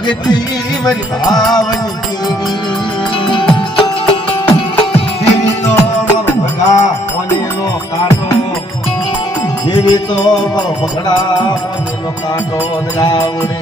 ભગતી મારી ભાવની જીવી તો મારો ભગા મોનેનો કાંટો જીવી તો મારો ભગડા મોનેનો કાંટો રાવડે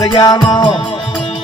દયાનો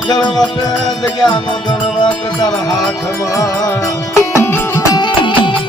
ગણવત દયાનો ગણવત તારા હાથમાં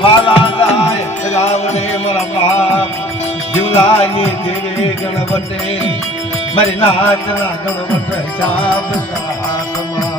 વાલા ગાય રાવણે મારા બાપ જીવલાની દેવે ગણવતે મારી નાચના ગણવત શાપ તારા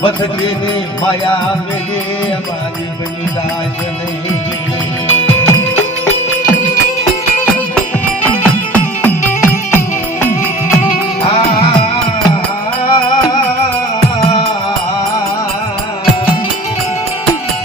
બથડીની માયા મેલે અમારી બની દાસ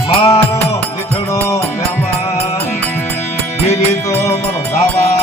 મારો મીઠડો મહેમાન ગીરી તો મારો દાવા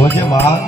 જોજે માં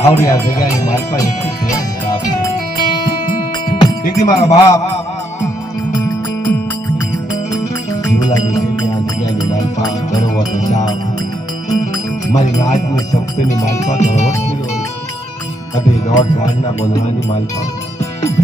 આવડી આ જગ્યાની માલપા બાપ દીદી મારા બાપ. મારી નાચની શક્તિની માલપા ધરોવર કર્યો કદી દોઢ બોલવાની માલપા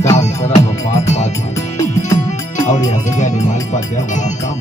ચાર કરાનો પાઠ પાછો આવડી જગ્યાની માલપા ત્યાં કામ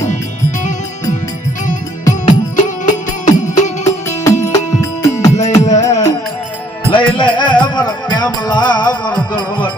લઈ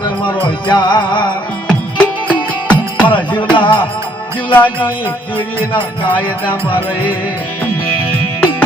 લે મારો યાર. મારા જીવલા, જીવલાની દેવીના કાયદા મારે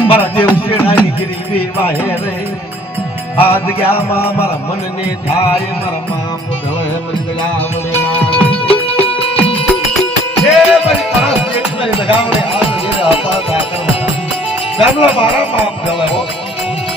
મારા દેવ શેડાની ગરીબી વાહે રે. આજ ગયા મારા મનને થાય મારા મા પુતળે મરી. દગાવડે એ મારી પરસ એક મારી દગાવડે હાથ જે આપા માપ જલે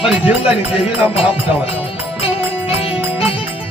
મારી જીવલાની દેવીના માપ જલે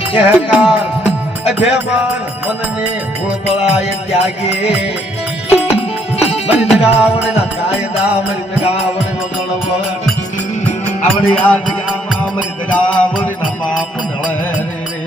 કે કાર અભેમાન મનને ઉળબળાય ત્યાગે. મરી દગાવડે ના કાયદા, મરી દગાવડે નો ગણવડ આવડી આ જગ્યામાં મરી દગાવડે ના માપ ઢળે રે.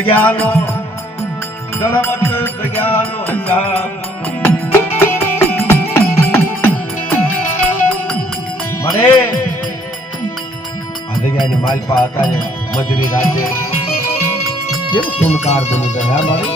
જગ્યાનો દળવટ જગ્યાનો હિસાબ મને આ જગ્યાની માલપા હતા ને મજરી રાતે કેમ સુનકાર બની ગયા મારે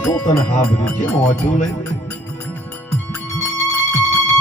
શું તને સાંભળ્યું કેમ ઓછું લઈ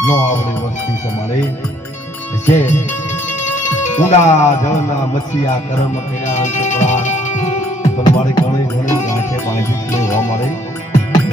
નો આવડે વસ્તી મળે છે ઊંડા જળના મચ્છિયા કરમ કર્યા અંતપુરા મારે ઘણી ઘણી ગાંઠે બાંધી લેવા મારે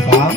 કામ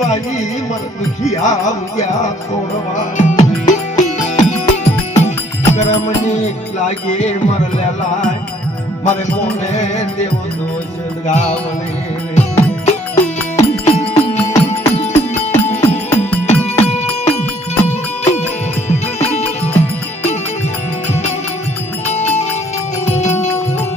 વાગી મન મન દુખિયા આવ્યા તોડવા કરમની લાગે મર લેલાય મારે કોને દેવો દોષ ગાવને.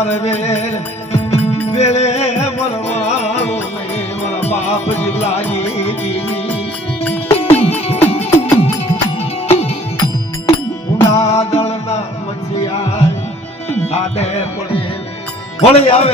આવે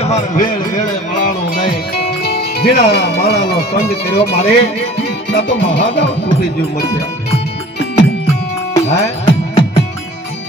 મારે વેળ, વેળે મળાણું નહીં. જીણાના માણાનો સંગ કર્યો મારે તો મહાદેવ મચ્યા હે?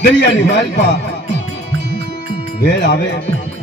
દરિયાની માલપા વેળ આવે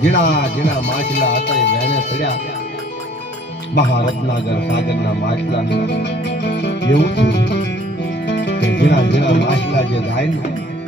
જીણા જીણા માછલા હતા એ વેણે પડ્યા. મહારત્નાગર સાગરના માછલા એવું થયું કે ઝીણા ઝીણા માછલા જે જાય ને,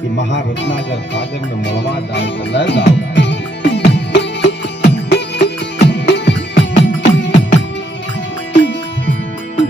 એ મહારત્નાગર સાગરને મળવા જાય તો જાવ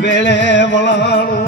વેળે વળાણું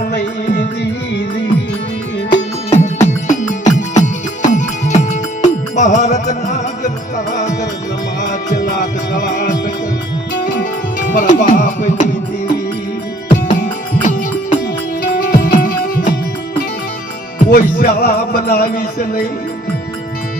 કોઈ શાળા બનાવીશ નહીં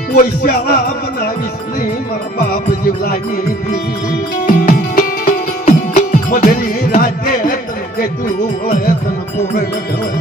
કોઈ શાળા બનાવીશ નહીં મારા બાપ જેવલાની દેવી મધરી રાતે તન તું વળે તન પૂરણ ઢળે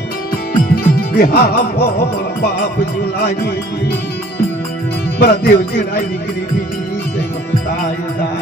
વિહા મો મારા બાપ જેવલાની દેવી મારા દેવજી રાય મમતાય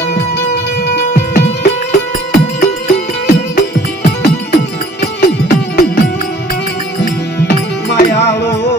માયાળો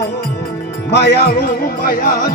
માયાળો માયા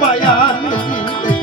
માયા નિધિ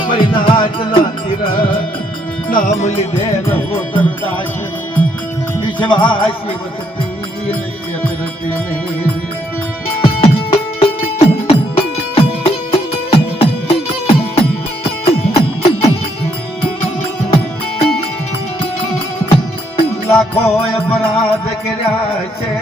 મારી નાચ નાતી નામ લીધે નમો તરદાસ વિશ્વાસી લાખો અપરાધ કર્યા છે.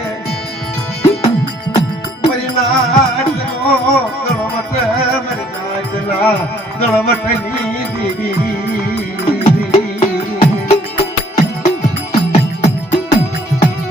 ગણવટની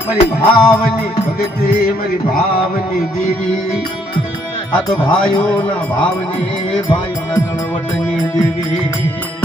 મારી ભાવની ભગતે મારી ભાવની દેવી. આ તો ભાઈઓના ભાવની, ભાઈઓના ગણવટની દેવી.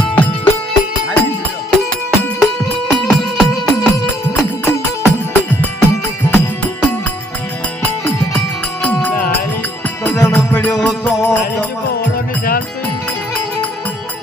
તો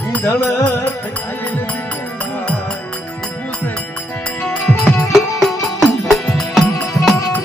ઈંધણ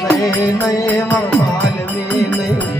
નહીં નહીં મર માલવી નહીં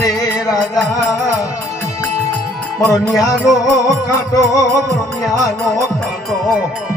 વડે રાજા. મારો નિહાનો કાંટો, મારો નિહાનો કાંટો.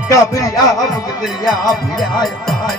કાબરિયા ભગદરિયા ભિયા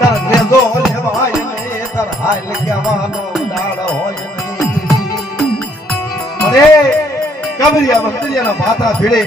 તાર રેદો લેવાય ને તાર હાલ કહેવાનો દાડ હોય અરે કાબરિયા ભગદરિયાના માથા ભીડે?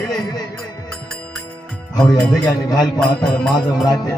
હવે જગ્યાની માલપા હતા માધવ રાતે.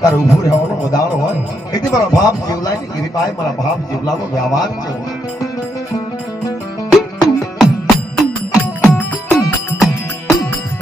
તારે ઊભું રહેવાનો વધારો હોય એટલે મારા બાપ જીવલાની ગિરિભાઈ મારા બાપ જીવલાનો વ્યવહાર છે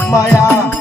માયા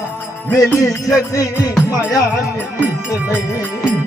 વેલી જતી માયા નહીં.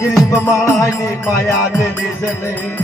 ગરીબ માળાની માયા ને દેશ નહીં.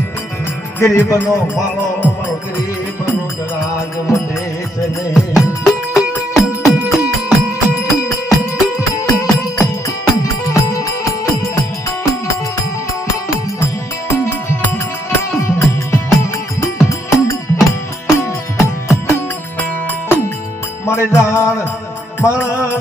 ગરીબનો માળો મારો ગરીબનો રાગ મને નહીં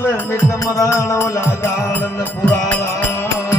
માણ મિત મરાણ ઓલા દાણ ન પુરાણા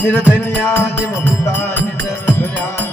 નિરધન્યા જેમ પિતા નિદર ભર્યા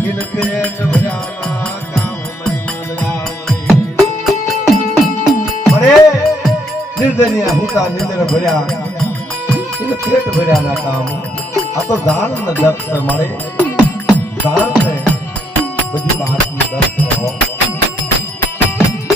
નિર પેટ ભર્યા કામ મરી મંદરા અરે નિર્ધન્યા હુતા નિંદર ભર્યા એને પેટ ભર્યા ના કામ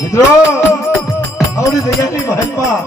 મિત્રો આવડી જગ્યાની મહિમા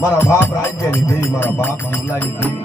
મારા બાપ રાજ્યની દેવી, મારા બાપ જીવલાની દેવી.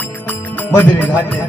બદરી રાજ્ય.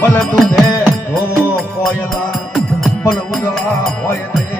ભલે દૂધે ધોવો કોયલા, ભલે ઉદળા હોય તે